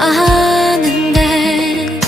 아는데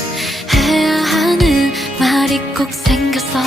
해야 하는 말이 꼭 생겼어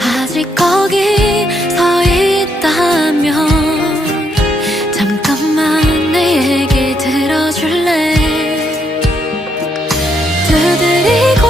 아직 거기 서 있다면 잠깐만 내 얘기 들어줄래? 두드리고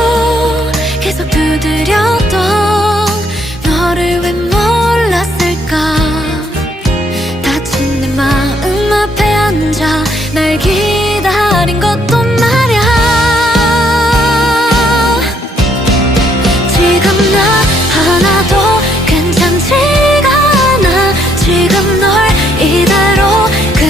계속 두드렸던 너를 왜 몰랐을까? 다친 내 마음 앞에 앉아 날 기다려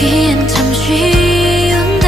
보기엔 참 쉬운데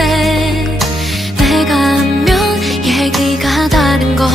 내가 하면 얘기가 다른 거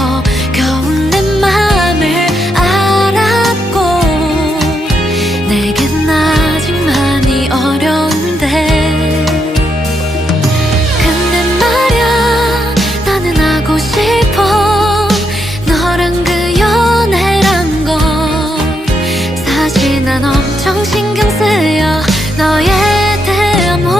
겨울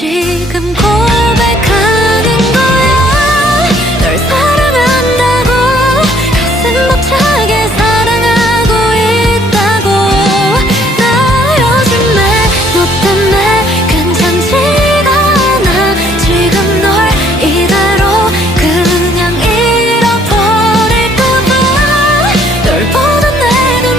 几根弓